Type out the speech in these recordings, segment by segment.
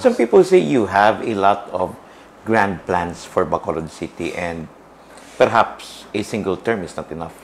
Some people say you have a lot of grand plans for Bacolod City and perhaps a single term is not enough.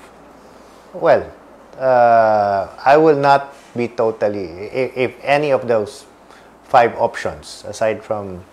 Well, uh, I will not be totally, if, if, any of those five options, aside from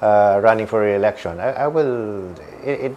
uh, running for re-election, I, I will, it, it,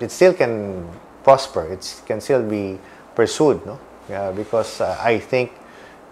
it, still can prosper, it can still be pursued, no? Yeah, because uh, I think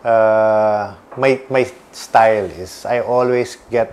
uh, my, my style is I always get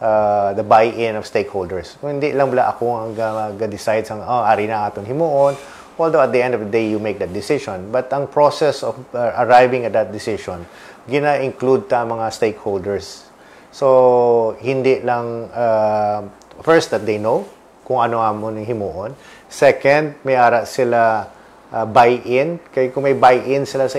uh, the buy-in of stakeholders. Hindi lang bala ako ang ga-decide sang, oh, ari na aton himuon, although at the end of the day you make that decision. But ang process of uh, arriving at that decision gina-include ta mga stakeholders. So hindi lang uh, first that they know kung ano amon himuon. Second may ara sila uh, buy-in. Kay kung may buy-in sila sa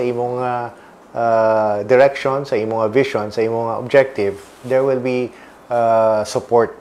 imong uh, uh, direction sa imong vision sa imong objective there will be uh, support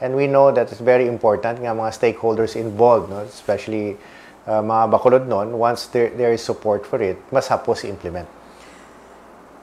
and we know that it's very important nga mga stakeholders involved no especially uh, mga bakulod nun, once there, there is support for it, mas hapos i-implement.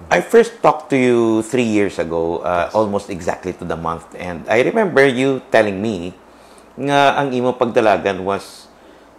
I first talked to you three years ago, uh, yes. almost exactly to the month, and I remember you telling me nga ang imo pagdalagan was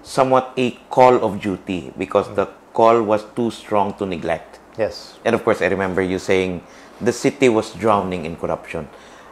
somewhat a call of duty because mm-hmm. the call was too strong to neglect. Yes. And of course, I remember you saying the city was drowning in corruption.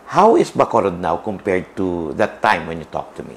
How is Bacolod now compared to that time when you talked to me?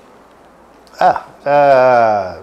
Ah, uh,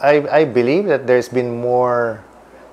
I, I believe that there's been more,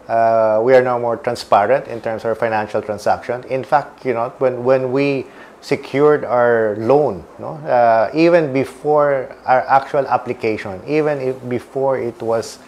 uh, we are now more transparent in terms of financial transaction. In fact, you know, when, when we secured our loan, no, uh, even before our actual application, even if before it was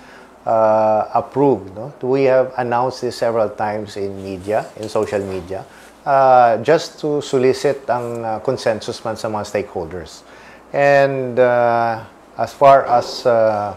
uh, approved, no, we have announced this several times in media, in social media, uh, just to solicit ang uh, consensus man sa mga stakeholders. And uh, as far as uh,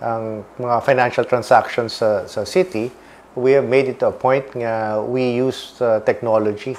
ang mga financial transactions sa, sa city, we have made it a point nga we use uh, technology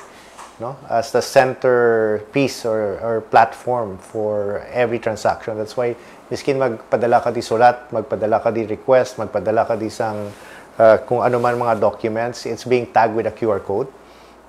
no? As the center piece or, or platform for every transaction. That's why miskin magpadala ka di sulat magpadala ka di request magpadala ka di sang uh, kung ano man mga documents it's being tagged with a QR code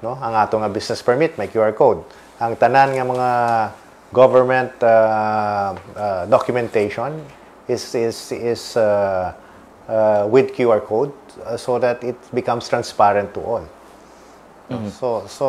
no ang ato nga business permit may QR code ang tanan nga mga government uh, uh, documentation is is is uh, uh, with QR code uh, so that it becomes transparent to all. Mm-hmm. So so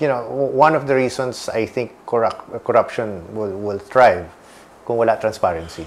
you know one of the reasons I think corrupt, corruption will will thrive kung wala transparency.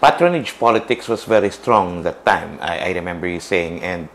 Patronage politics was very strong that time. I, I remember you saying, and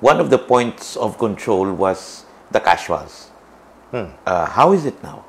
one of the points of control was the casuals. Hmm. Uh, how is it now?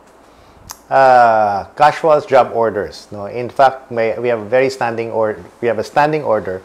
Uh, casuals job orders. No, in fact, may, we have a very standing or we have a standing order.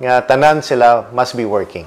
Nga tanan sila must be working.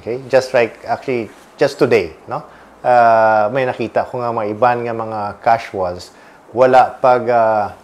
Okay, just like actually just today, no. Uh, may nakita ko nga mga iban nga mga casuals wala pag uh,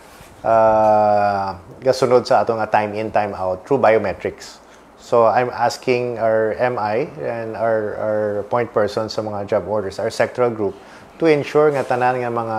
uh, gasunod sa atong time in time out through biometrics. So I'm asking our MI and our, our point person sa mga job orders, our sectoral group, to ensure nga tanan nga mga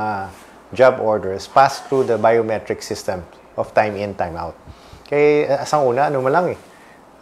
job orders pass through the biometric system of time in, time out. Kay asang una, ano lang eh.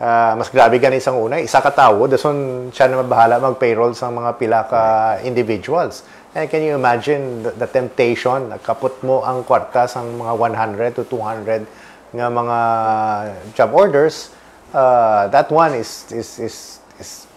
Uh, mas grabe gani isang una, isa ka tao, dason siya na mabahala mag-payroll sa mga pila ka individuals. And can you imagine the, the temptation, kaput mo ang kwarta sa mga 100 to 200 nga mga job orders, uh, that one is, is, is, is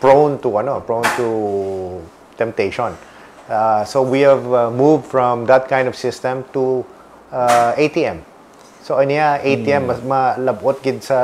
prone to ano, prone to temptation. Uh, so we have uh, moved from that kind of system to uh, ATM. So niya ATM mm. mas malabot gid sa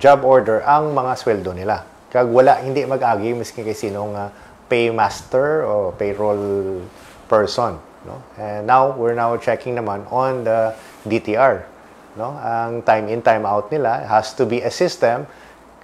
job order ang mga sweldo nila. Kag wala hindi mag-agi miski kay sino nga paymaster o payroll person, no? And now we're now checking naman on the DTR, no? Ang time in time out nila has to be a system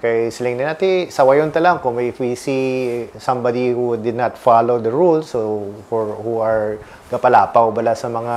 Kay siling din natin, sawayon ta lang kung if we see somebody who did not follow the rules, so for who are kapalapaw bala sa mga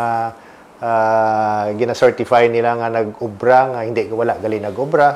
uh, gina-certify nila nga nag-ubra, nga hindi wala gali nag-ubra,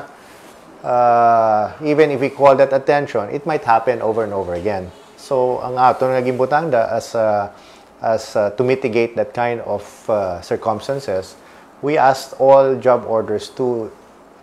uh, even if we call that attention, it might happen over and over again. So, ang ato nga gimbutanda as uh, as uh, to mitigate that kind of uh, circumstances, we asked all job orders to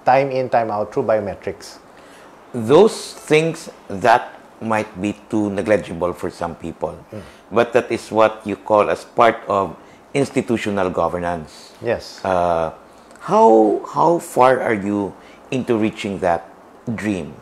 time in, time out through biometrics those things that might be too negligible for some people. But that is what you call as part of institutional governance. Yes. Uh, how how far are you into reaching that dream?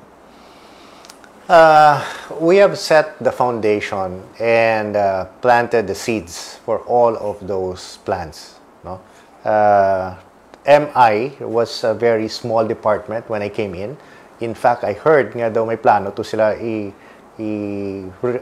Uh, we have set the foundation and uh, planted the seeds for all of those plans. No? Uh, MI was a very small department when I came in. In fact, I heard nga daw may plano to sila i, i,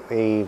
i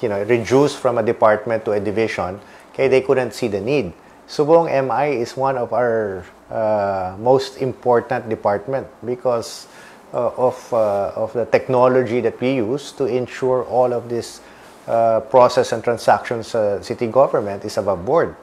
you know, reduce from a department to a division kaya they couldn't see the need. Subong MI is one of our uh, most important department because uh, of, uh, of the technology that we use to ensure all of this uh, process and transactions uh, city government is above board.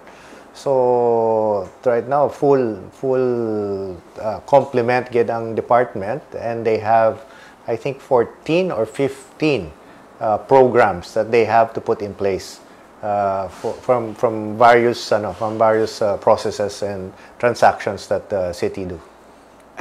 So right now, full full uh, complement Gedang department, and they have, I think, 14 or 15 uh, programs that they have to put in place for, from from various ano, from various uh, processes and transactions that the city do.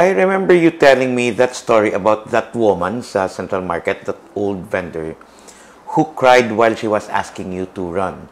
I remember you telling me that story about that woman sa Central Market, that old vendor, who cried while she was asking you to run.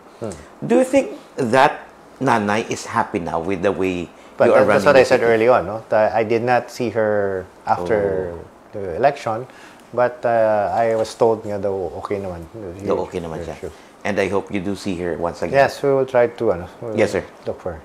Do you think that nanay is happy now with the way But you are that- that's running what I said city? early on. No? I did not see her after the election, but uh, I was told nga daw okay naman. No, okay naman siya. Sure. And I hope you do see her once again. Yes, we will try to ano, Yes, sir. look for her.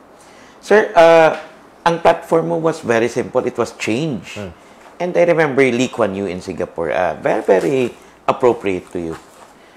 Sir, uh, ang platform mo was very simple. It was change. Hmm. And I remember Lee Kuan Yew in Singapore. Uh, very, very appropriate to you.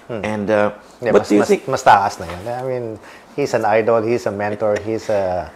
And uh, Yeah, but mas, do you mas, think mas taas na yun. I mean, he's an idol, he's a mentor, he's a,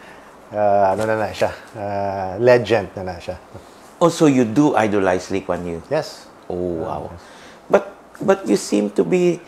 uh, ano na na siya, uh, legend na na siya. also you do idolize Lee Kuan Yew? Yes. Oh wow! But but you seem to be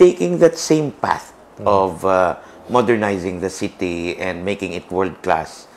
taking that same path of uh, modernizing the city and making it world class.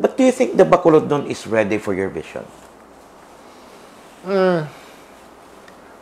But do you think the Bacolodnon is ready for your vision?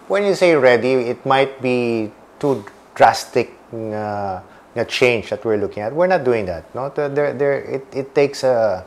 When you say ready, it might be too drastic uh, na change that we're looking at. We're not doing that. No, there, there, it, it takes a,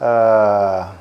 uh,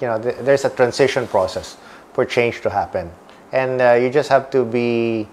you know, th- there's a transition process for change to happen, and uh, you just have to be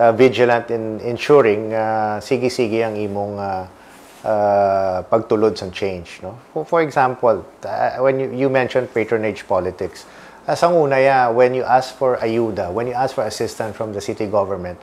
uh, vigilant in ensuring uh, sige-sige ang imong uh, uh, pagtulod sa change. No? For, for example, uh, when you, you mentioned patronage politics, as ang una ya, when you ask for ayuda, when you ask for assistance from the city government,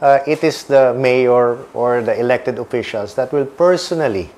uh, it is the mayor or the elected officials that will personally,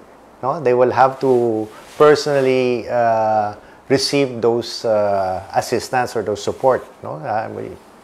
no, they will have to personally uh, receive those uh, assistance or those support, no, uh,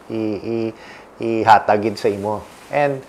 i, i, ihatagid sa imo. And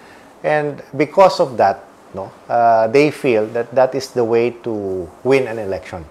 and because of that, no, uh, they feel that that is the way to win an election.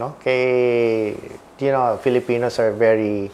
No? Kay, you know, Filipinos are very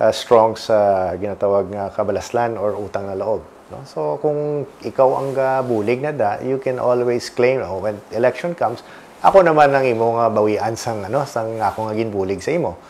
uh, strong sa ginatawag nga kabalaslan or utang na loob. No? So, kung ikaw ang uh, bulig na da, you can always claim, oh, when election comes, ako naman ang imo nga bawian sang, ano, sang ako nga ginbulig sa imo.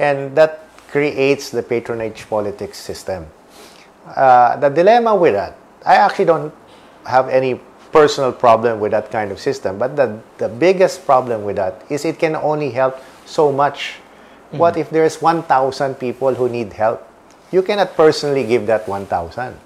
And that creates the patronage politics system. Uh, the dilemma with that, I actually don't have any personal problem with that kind of system, but the, the biggest problem with that is it can only help so much. What if there's 1,000 people who need help? You cannot personally give that 1,000.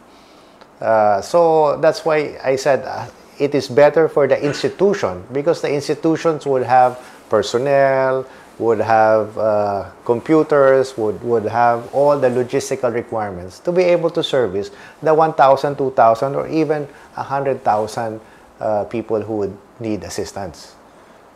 Uh, so that's why I said uh, it is better for the institution because the institutions would have personnel, would have uh, computers, would, would have all the logistical requirements to be able to service the 1,000, 2,000, or even 100,000 uh, people who would need assistance.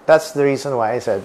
That's the reason why I said,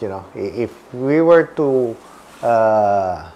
you know, if we were to uh,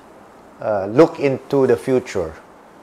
uh, look into the future,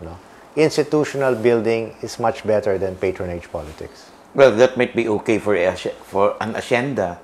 you know, institutional building is much better than patronage politics. Well, that might be okay for for an hacienda.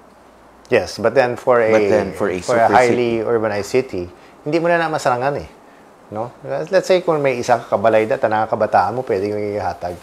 Yes, but then for a, But then for a super highly urbanized city, hindi mo na na masarangan eh. No? Let's say kung may isang kabalayda, tanang kabataan mo, pwede yung ihatag.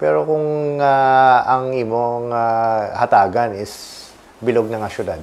Pero kung ah, ang imong ah, hatagan is bilog na nga syudad,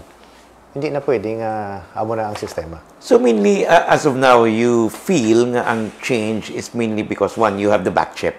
hindi na pwedeng uh, amo na ang sistema. So mainly, uh, as of now, you feel nga ang change is mainly because one, you have the back chip.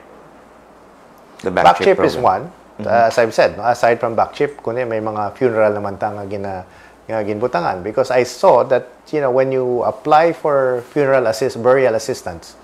The back, Back chip is program. Uh, as I've said, no, aside from back chip, kundi may mga funeral naman ta nga gina nga ginbutangan because I saw that you know when you apply for funeral assist burial assistance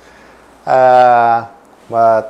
uh,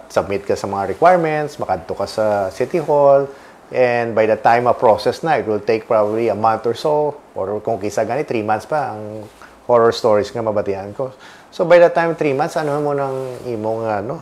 submit ka sa mga requirements, makadto ka sa City Hall, and by the time ma-process na, it will take probably a month or so, or kung kisa gani, 3 months pa, ang horror stories nga mabatian ko. So by the time 3 months, ano mo nang imong ano,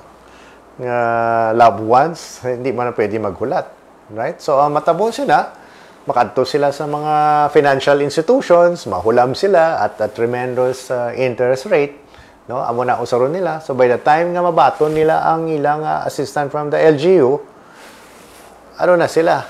nga loved ones, hindi man na pwede maghulat. Right? So, uh, matabo sila, makadto sila sa mga financial institutions, mahulam sila at a tremendous uh, interest rate. No? Amo na usaron nila. So, by the time nga mabaton nila ang ilang uh, assistant from the LGU, ano na sila?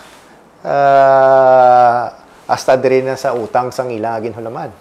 Uh, hasta diri na sa utang sang ilang ginhulaman.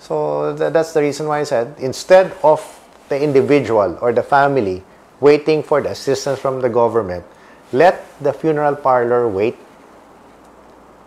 So, th- that's the reason why I said, instead of the individual or the family waiting for the assistance from the government, let the funeral parlor wait.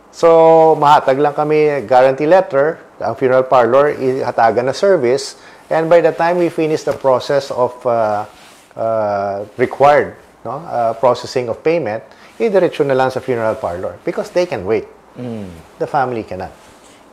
So, mahatag lang kami guarantee letter, ang funeral parlor, ihatagan na service, and by the time we finish the process of uh, uh, required no, uh, processing of payment, idiretso na lang sa funeral parlor because they can wait. Mm. The family cannot.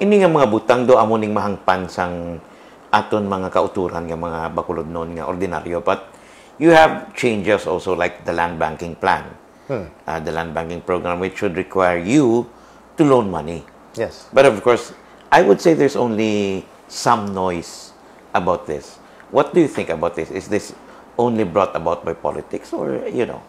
Ini nga mga butang do amo ning mahangpan sang aton mga kauturan nga mga bakulod noon nga ordinaryo but you have changes also like the land banking plan, hmm. uh, the land banking program, which should require you to loan money. Yes. But of course, I would say there's only some noise about this. What do you think about this? Is this only brought about by politics or, you know?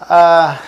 Uh,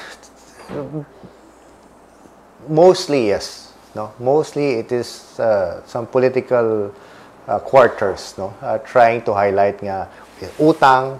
mostly, yes. No, mostly it is uh, some political uh, quarters, no, uh, trying to highlight nga utang,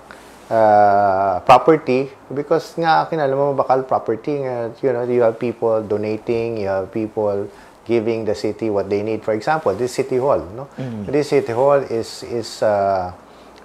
uh, property because nga kinala mo bakal property nga you know you have people donating you have people giving the city what they need. For example this city hall no? Mm. this city hall is is uh,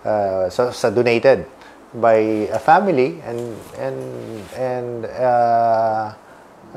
uh, so, so donated by a family and and and uh,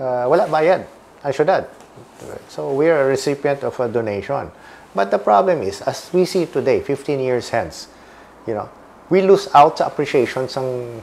uh, wala bayad I should add so we are a recipient of a donation. But the problem is as we see today 15 years hence you know we lose out sa appreciation sang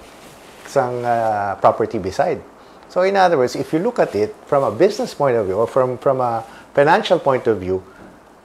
sang uh, property beside. So in other words, if you look at it from a business point of view or from from a financial point of view,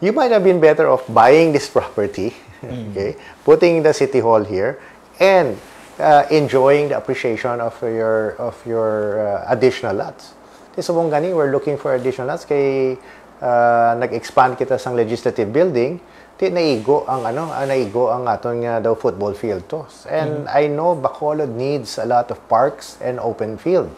you might have been better off buying this property, mm. okay, putting the city hall here, and uh, enjoying the appreciation of your of your uh, additional lots. Kasi subong gani, we're looking for additional lots kay uh, nag-expand kita sang legislative building Di naigo ang ano, ah, naigo ang aton nga daw football field to. And mm. I know Bacolod needs a lot of parks and open field.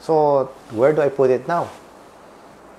So, where do I put it now?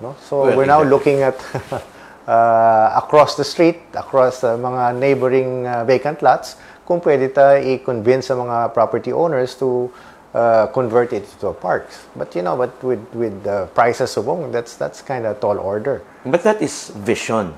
No? So, well, we're now looking at uh, across the street, across uh, mga neighboring uh, vacant lots, kung pwede tayo i-convince sa mga property owners to uh, convert it to parks. But you know, but with with the prices subong, that's that's kind of tall order. But that is vision.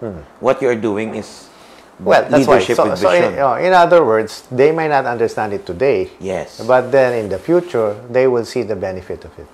Hmm. What you're doing is well, that's leadership why. So, so. In, in other words, they may not understand it today. Yes. But then in the future, they will see the benefit of it.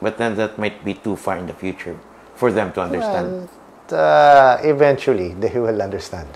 But then that might be too far in the future for them to understand. Well, uh, eventually, they will understand.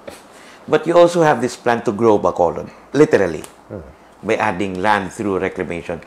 but you also have this plan to grow Bacolod, literally, hmm. by adding land through reclamation.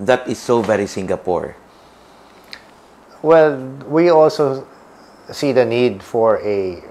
That is so very Singapore. Well, we also see the need for a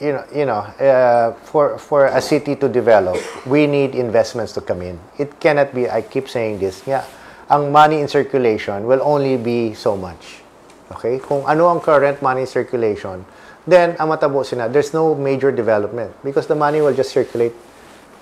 you know you know uh, for for a city to develop we need investments to come in. It cannot be i keep saying this yeah ang money in circulation will only be so much okay? Kung ano ang current money circulation then ang matabo sina there's no major development because the money will just circulate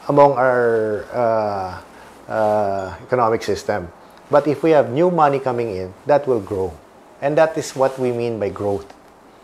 among our uh, uh, economic system. But if we have new money coming in that will grow. And that is what we mean by growth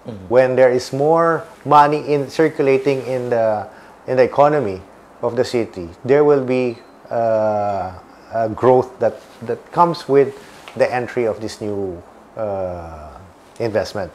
Mm-hmm. When there is more money in circulating in the in the economy of the city, there will be uh, a growth that that comes with the entry of this new uh, investment.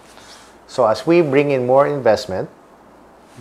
So as we bring in more investment,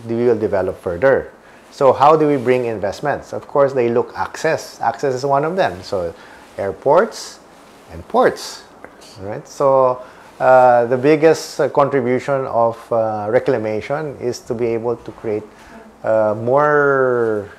we will develop further. So how do we bring investments? Of course, they look access. Access is one of them. So airports and ports, right? So uh, the biggest uh, contribution of uh, reclamation is to be able to create uh, more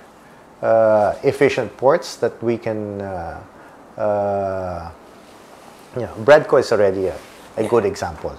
uh, efficient ports that we can. Uh, you know, BREDCO is already a, a good example,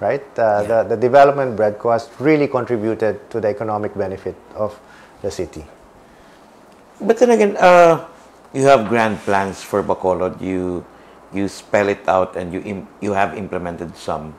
right? Yeah. The, the development BREDCO has really contributed to the economic benefit of the city. But then again, uh, you have grand plans for Bacolod. You you spell it out and you you have implemented some.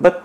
But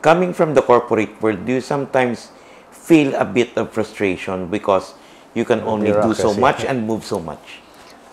coming from the corporate world, do you sometimes feel a bit of frustration because you can only do so much and move so much?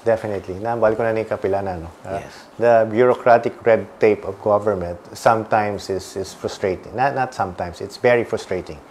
Definitely. Nambal ko na ni Kapilana, no? Uh, Yes. The bureaucratic red tape of government sometimes is, is frustrating. Not, not sometimes, it's very frustrating.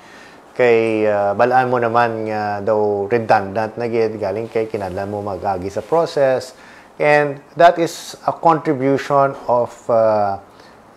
Kay uh, balaan mo naman nga daw redundant na gid galing kay kinadlan mo magagi sa process and that is a contribution of uh,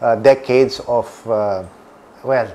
uh, decades of uh, well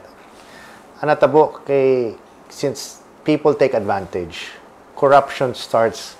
anatabo kay since people take advantage corruption starts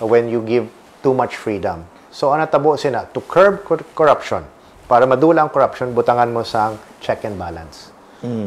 when you give too much freedom. So anatabo sina to curb cor- corruption para madula ang corruption butangan mo sang check and balance.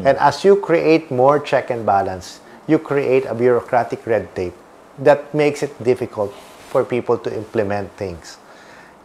And as you create more check and balance you create a bureaucratic red tape that makes it difficult for people to implement things.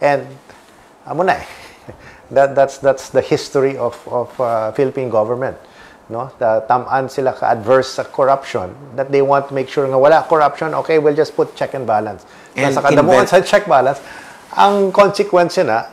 And amo na eh. that that's that's the history of of uh, Philippine government no? The tamaan sila ka adverse sa corruption that they want to make sure nga wala corruption okay we'll just put check and balance. And sa kadamuan sa check balance ang consequence na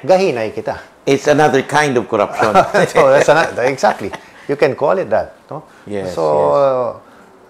gahinay kita. It's another kind of corruption. so that's an, exactly. You can call it that no? Yes, so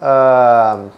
um,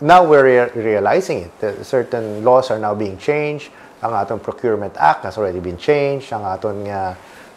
now we're rea- realizing it. That certain laws are now being changed. Ang atong procurement act has already been changed. Ang atong uh,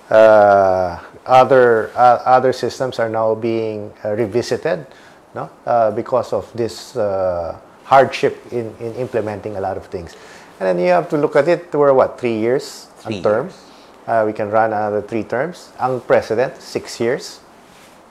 uh, other uh, other systems are now being uh, revisited no? Uh, because of this uh, hardship in, in implementing a lot of things. And then you have to look at it we're what three years? Three a term? years. uh, we can run another three terms. Ang president, six years.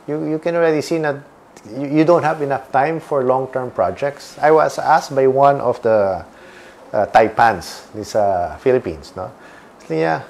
You, you can already see that you, you don't have enough time for long-term projects. I was asked by one of the uh, Taipans, these uh, Philippines, no? Niya,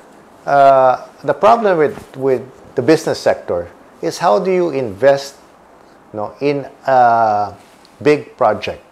uh, the problem with, with the business sector is how do you invest no, in a big project,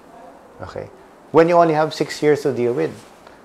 okay? When you only have six years to deal with.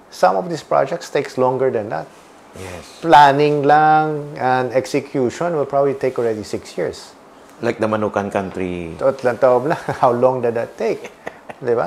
Some of these projects takes longer than that yes. planning lang and execution will probably take already six years. Like the Manokan country. Tatlong taon lang, how long did that take?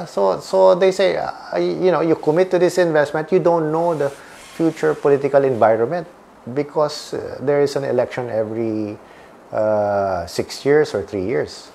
So, so they say, uh, you know, you commit to this investment, you don't know the future political environment because uh, there is an election every uh, six years or three years.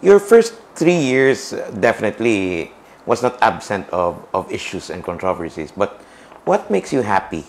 Your first three years uh, definitely was not absent of, of issues and controversies. But what makes you happy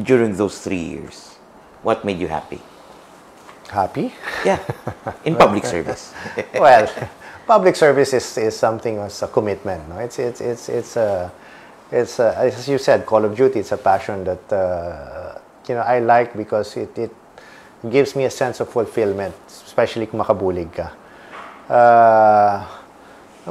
during those three years? What made you happy? Happy? Yeah, in public service. well, public service is, is something as a commitment. No, it's it's it's it's a it's a, as you said, Call of Duty. It's a passion that uh, you know I like because it it gives me a sense of fulfillment, especially kung makabulig ka. Uh,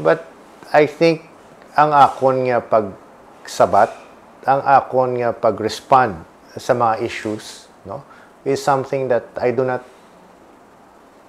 but I think ang akon nga pagsabat, ang akon nga pag-respond sa mga issues, no, is something that I do not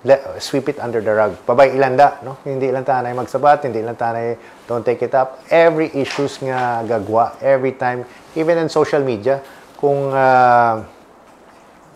let, sweep it under the rug. Babay ilanda, no? Hindi lang tanay magsabat, hindi lang tanay don't take it up. Every issues nga gagwa, every time, even in social media, kung ah,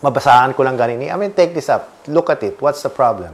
mabasahan ko lang ganini, I mean, take this up, look at it, what's the problem?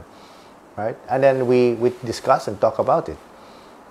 Right? And then we, we discuss and talk about it.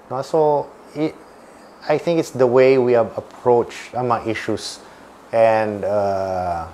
No? So, i I think it's the way we have approached ang mga issues and, uh,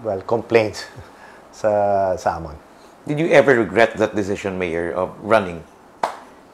well, complaints sa, sa amon. Did you ever regret that decision, Mayor, of running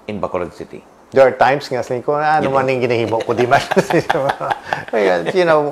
in Bacolod City? There are times nga sabi ko, ano man yung ginahimo ko, di ba? you know,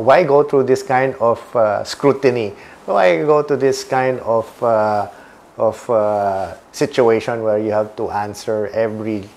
why go through this kind of uh, scrutiny? Why go to this kind of uh, of uh, situation where you have to answer every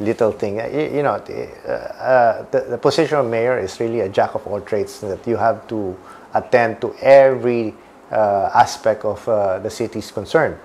little thing? You, you know, the, uh, uh, the, the position of mayor is really a jack of all trades that you have to attend to every aspect of uh, the city's concern.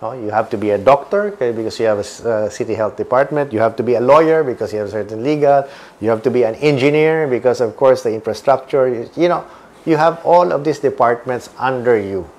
No, you have to be a doctor okay, because you have a uh, city health department. You have to be a lawyer because you have certain legal. You have to be an engineer because, of course, the infrastructure. You, you know, you have all of these departments under you.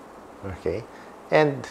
Okay, and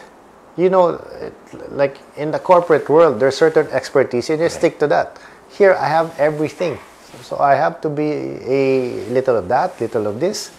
you know, it- like in the corporate world, there's certain expertise, and you stick to that. Here, I have everything, so I have to be a little of that, little of this,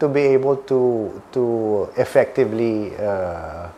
to be able to to effectively uh,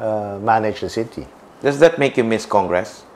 uh, manage the city. Does that make you miss Congress?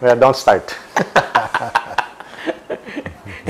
Well, don't start.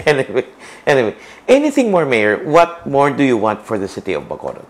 anyway, anyway, anything more, Mayor? What more do you want for the city of Bacolod?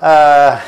Uh,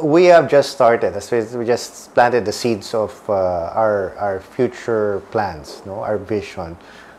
we have just started. We just planted the seeds of uh, our our future plans, no, our vision,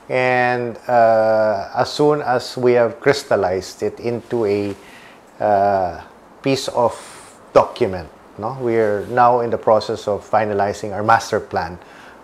and uh, as soon as we have crystallized it into a uh, piece of document, no, we are now in the process of finalizing our master plan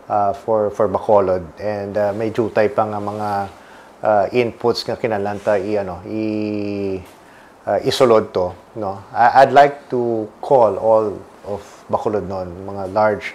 uh, for for Bacolod, and uh, may jutay pa nga mga uh, inputs nga kinalanta i ano i uh, isulod to, no? I- I'd like to call all of Bacolod noon, mga large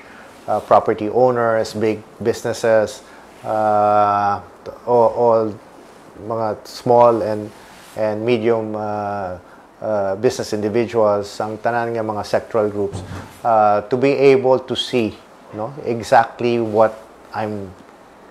uh, property owners, big businesses, uh, all, all mga small and and medium uh, uh, business individuals, ang tanan nga mga sectoral groups, uh, to be able to see no exactly what I'm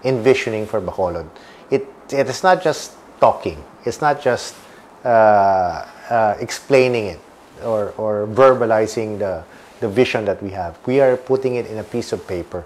envisioning for Bacolod. It it is not just talking. It's not just uh, uh, explaining it or or verbalizing the the vision that we have. We are putting it in a piece of paper.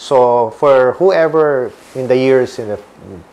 So for whoever in the years in the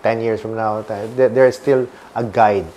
10 years from now, there, is still a guide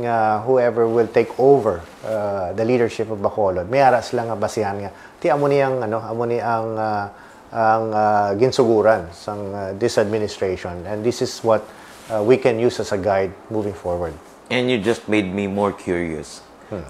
nga whoever will take over uh, the leadership of Bacolod. May aras lang nga basihan nga. Ti amo ni ang ano, amo ni ang uh, ang uh, ginsuguran sang uh, this administration and this is what uh, we can use as a guide moving forward. And you just made me more curious.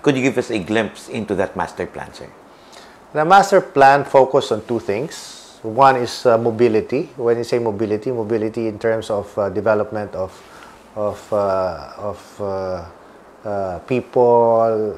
Could you give us a glimpse into that master plan, sir? The master plan focused on two things. One is uh, mobility. When you say mobility, mobility in terms of uh, development of of uh, of uh, uh, people,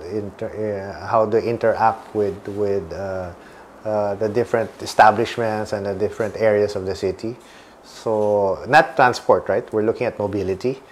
how they interact with with the different establishments and the different areas of the city. So not transport, right? We're looking at mobility,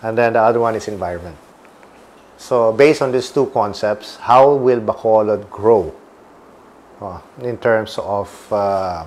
and then the other one is environment. So based on these two concepts, how will Bacolod grow uh, in terms of uh,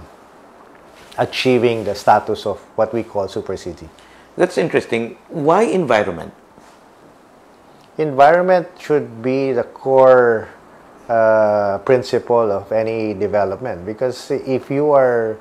achieving the status of what we call super city? That's interesting. Why environment? Environment should be the core uh, principle of any development because if you are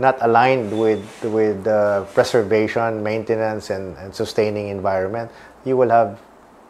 not aligned with with uh, preservation, maintenance, and, and sustaining environment, you will have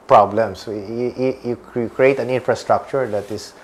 problems. You, you, you create an infrastructure that is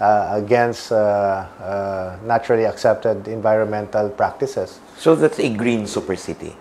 against uh, uh, naturally accepted environmental practices. So that's a green super city.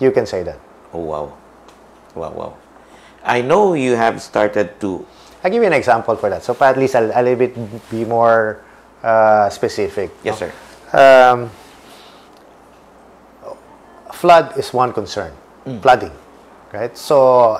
You can say that. Oh wow, wow, wow. I know you have started to. I'll give you an example for that. So at least I'll, a little bit be more uh, specific. Yes, no? sir. Um, flood is one concern. Flooding. Right? So,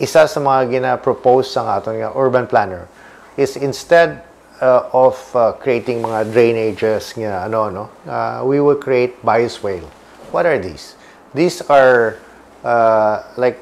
isa sa mga gina-propose sa aton nga urban planner is instead uh, of uh, creating mga drainages nga ano no uh, we will create bioswale what are these? These are uh, like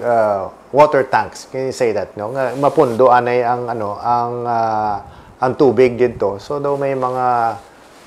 uh, water tanks. Can you say that no? Nga mapundo anay ang ano ang uh, ang tubig dito. So daw may mga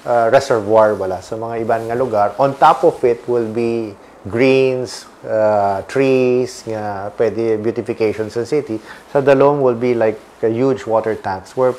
uh, reservoir wala. Sa mga iban nga lugar. On top of it will be greens uh, trees nga pwede beautification sa city sa dalong will be like a huge water tanks where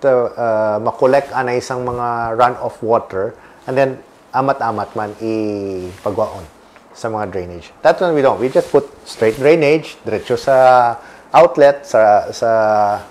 the uh, makolek ana isang mga runoff water and then amat-amat man ipagwaon sa mga drainage. That's what we don't. We just put straight drainage diretso sa outlet sa sa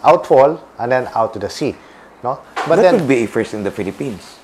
outfall and then out to the sea, no? But that then would be a first in the Philippines.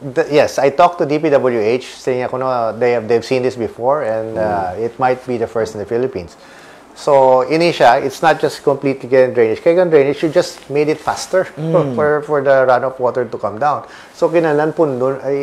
The, yes, I talked to DPWH saying ako no, they have they've seen this before and uh, it might be the first in the Philippines. So in Asia, it's not just completely getting drainage. Kaya yung drainage, you just made it faster for for the runoff water to come down. So kinalan pundon ay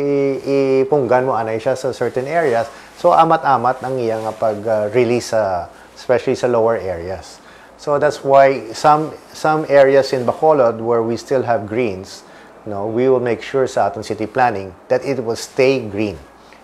ipunggan mo anay siya sa certain areas. So amat-amat ang iyang pag-release sa especially sa lower areas. So that's why some some areas in Bacolod where we still have greens, no, we will make sure sa ating city planning that it will stay green.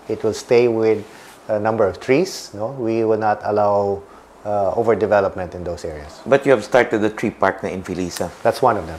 It will stay with a number of trees. No, we will not allow uh, overdevelopment in those areas. But you have started the tree park na in Felisa. That's one of them.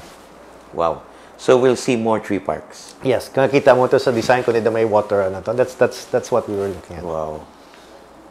Wow. So we'll see more tree parks. Yes, kung nakita mo to sa design ko nito may water ano to. That's that's that's what we were looking at. Wow.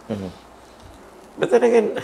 Mhm. But then again,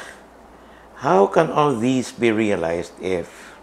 how can all these be realized if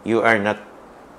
you are not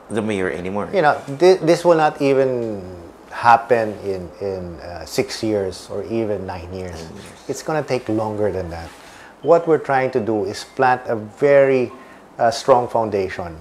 the mayor anymore. you know, thi- this will not even happen in in uh, six years or even nine years. It's going to take longer than that. What we're trying to do is plant a very uh, strong foundation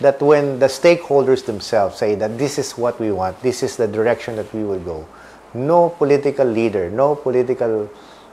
that when the stakeholders themselves say that this is what we want, this is the direction that we will go, no political leader, no political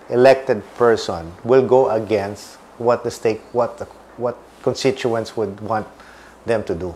elected person will go against what the stake, what the, what constituents would want them to do.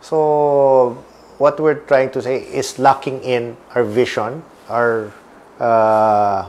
So what we're trying to say is locking in our vision, our uh,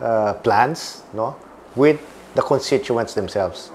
uh, plans, no, with the constituents themselves.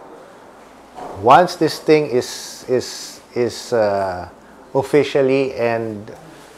Once this thing is is is uh, officially and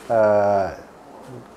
uh,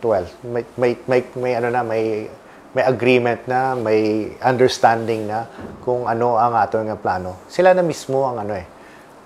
well, may, may, may, may ano na, may may agreement na, may understanding na kung ano ang ato nga plano. Sila na mismo ang ano eh,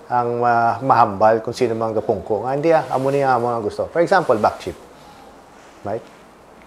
ang ma- mahambal kung sino mang gapungko. Nga, hindi ah, amo niya amo ang gusto. For example, back chip. Right?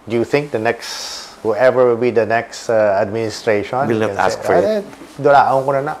Do you think the next, whoever will be the next uh, administration Will not ask for "Ah, it." Dulaon ko na na.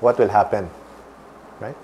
What will happen? Right?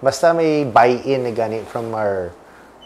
Basta may buy-in ni gani from our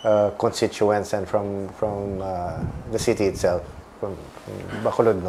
uh, constituents and from from uh, the city itself, from, from Bacolod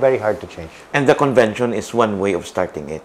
Very hard to change. And the convention is one way of starting it.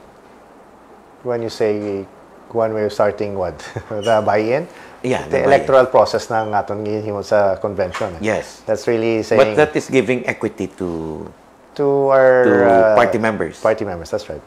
When you say one way of starting what the buy-in Yeah, the, the buy-in. electoral process na nga atong sa convention eh. Yes. that's really saying But that is giving equity to to our to uh, party members. party members that's right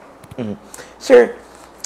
Sir,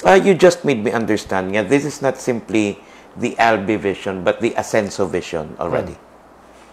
uh, you just made me understand. Yeah, this is not simply the Albee vision, but the Ascenso vision already.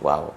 Wow.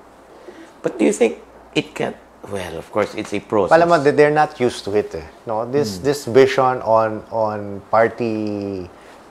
But do you think it can? Well, of course, it's a process. Alam mo, they- they're not used to it. Eh. No, this this vision on on party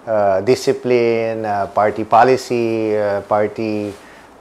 uh, discipline, uh, party policy, uh, party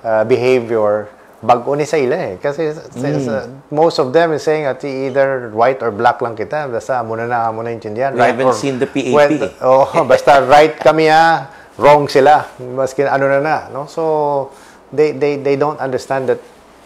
uh, behavior, bago ni sa ila eh. Kasi sa- sa- most of them is saying at either white or black lang kita. Basta muna na muna intindihan. We right haven't or- seen the PAP. Well, oh, basta right kami ah, wrong sila. Maski ano na na, no? So they they they don't understand that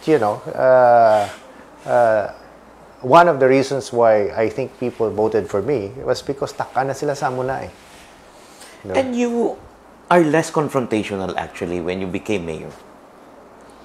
you know, uh, uh, one of the reasons why I think people voted for me was because taka na sila sa muna eh. No? And you are less confrontational actually when you became mayor.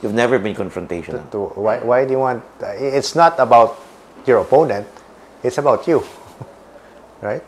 You've never been confrontational. To, why, why do you want? uh, It's not about your opponent. It's about you, right?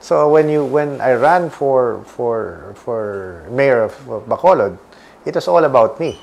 So when you when I ran for for for mayor of, of Bacolod, it was all about me.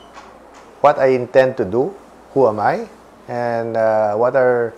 What I intend to do, who am I, and uh, what are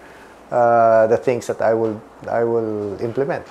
uh, the things that I will I will implement.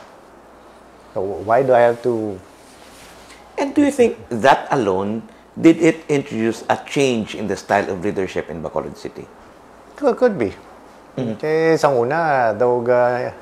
So why do I have to And do you think that alone did it introduce a change in the style of leadership in Bacolod City? Could, could be. Kaya isang una, daw ga,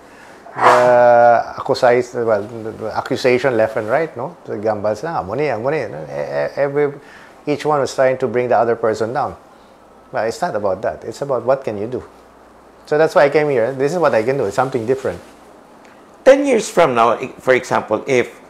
ga accusation, well, the accusation left and right, no? So, gambals na, amo ni, amo ni. no? E- e- Every, each one was trying to bring the other person down. But it's not about that. It's about what can you do. So that's why I came here. This is what I can do. It's something different. 10 years from now, for example, if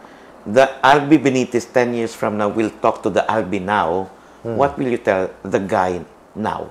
the Albee Benitez 10 years from now will talk to the Albee now, what will you tell the guy now?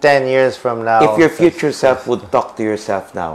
10 years from now. if your future self would talk to yourself now,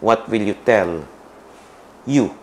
what will you tell you?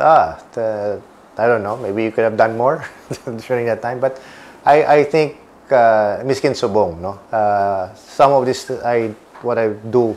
ah, the, I don't know, maybe you could have done more during that time. But I, I think, uh, miskin subong, no? Uh, some of this, I, what I do,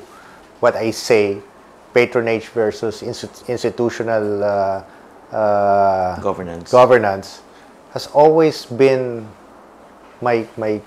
what I say, patronage versus insti- institutional uh, uh, Governance. governance has always been my, my,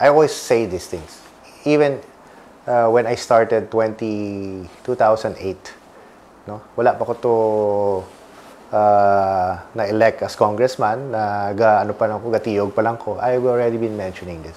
I always say these things. Even uh, when I started 20, 2008, no? Wala pa ko to uh, na-elect as congressman, na ga, ano pa lang ko, gatiyog pa lang ko. I've already been mentioning this.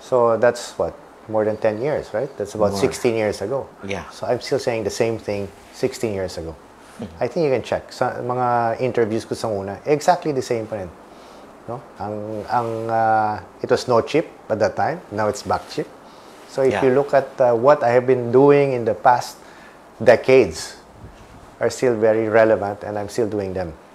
So that's what, more than 10 years, right? That's about More. 16 years ago. Yeah. So I'm still saying the same thing 16 years ago. I think you can check. Sa mga interviews ko sa una, exactly the same pa rin. No? Ang, ang, uh, it was no chip at that time. Now it's back chip. So if Yeah. you look at uh, what I have been doing in the past decades, are still very relevant and I'm still doing them.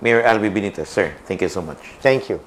Mayor Albi Benitez, sir, thank you so much. Thank you.